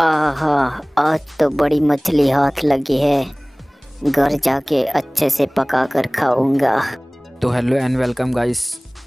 आहा, आज तो बड़ी मछली हाथ लगी है। घर जाके अच्छे से पका कर खाऊँगा। तो हेलो एंड वेलकम गाइस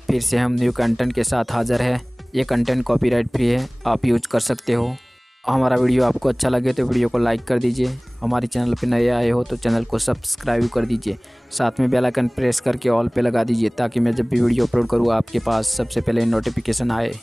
फिर से हम न्यू कंटेंट के साथ हाज़िर है। ये कंटेंट कॉपीराइट फ्री है, आप यूज़ कर सकते हो। हमारा वीडियो आपको अच्छा लगे तो वीडियो को लाइक कर दीजिए। हमारे चैनल पर नए आए हो तो चैनल को सब्सक्राइब कर दीजिए। साथ में बेल आइकन प्रेस करके ऑल पे लगा दीजिए ताकि मैं जब भी वीडियो अपलोड करूँ आपके पास सबसे पहले नोटिफिकेशन आए।